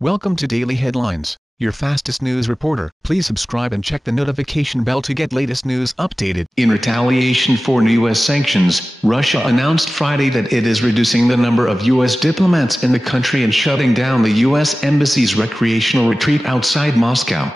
Welcome to Daily Headlines, your fastest news reporter. Please subscribe and check the notification bell to get latest news updated. In retaliation for new U.S. sanctions, Russia announced Friday that it is reducing the number of U.S. diplomats in the country and shutting down the U.S. Embassy's recreational retreat outside Moscow.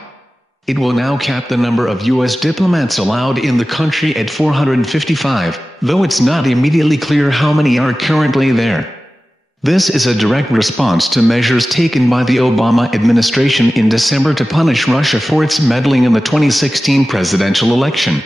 It will now cap the number of U.S. diplomats allowed in the country at 455, though it's not immediately clear how many are currently there. This is a direct response to measures taken by the Obama administration in December to punish Russia for its meddling in the 2016 presidential election.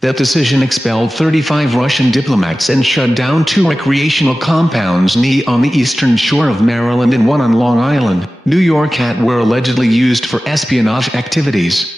That decision expelled 35 Russian diplomats and shut down two recreational compounds knee on the eastern shore of Maryland and one on Long Island, New York at were allegedly used for espionage activities.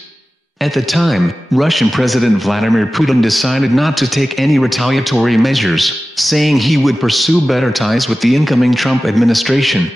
At the time, Russian President Vladimir Putin decided not to take any retaliatory measures, saying he would pursue better ties with the incoming Trump administration.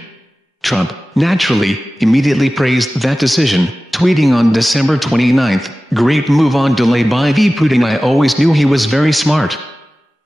Trump, naturally, immediately praised that decision, tweeting on December 29, Great move on delay by V. Putin I always knew he was very smart.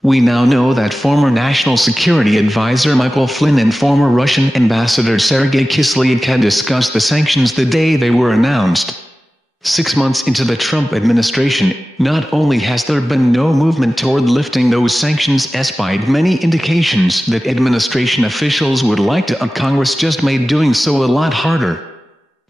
We now know that former National Security Advisor Michael Flynn and former Russian Ambassador Sergei Kislyak had discussed the sanctions the day they were announced. Six months into the Trump administration, not only has there been no movement toward lifting those sanctions despite many indications that administration officials would like to, uh, Congress just made doing so a lot harder.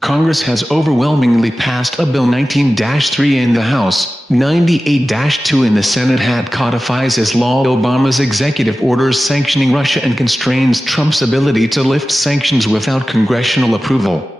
Congress has overwhelmingly passed a Bill 19-3 in the House, 98-2 in the Senate had codifies as law Obama's executive orders sanctioning Russia and constrains Trump's ability to lift sanctions without congressional approval.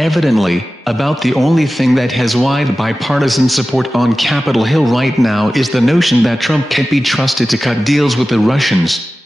Evidently, about the only thing that has wide bipartisan support on Capitol Hill right now is the notion that Trump can't be trusted to cut deals with the Russians.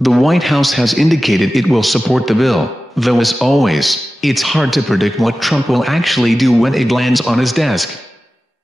The White House has indicated it will support the bill, though as always, it's hard to predict what Trump will actually do when it lands on his desk.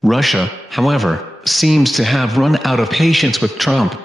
Russia, however, seems to have run out of patience with Trump.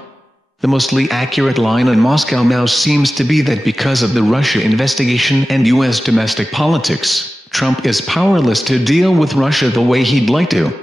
The mostly accurate line in Moscow now seems to be that because of the Russia investigation and U.S. domestic politics, Trump is powerless to deal with Russia the way he'd like to.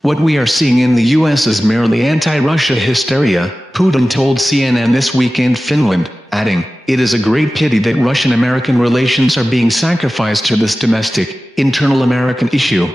What we are seeing in the US is merely anti-Russia hysteria, Putin told CNN this week in Finland, adding, It is a great pity that Russian-American relations are being sacrificed to this domestic, internal American issue.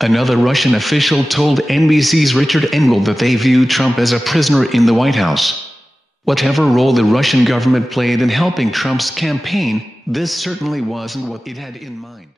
Another Russian official told NBC's Richard Engel that they view Trump as a prisoner in the White House. Whatever role the Russian government played in helping Trump's campaign, this certainly wasn't what it had in mind.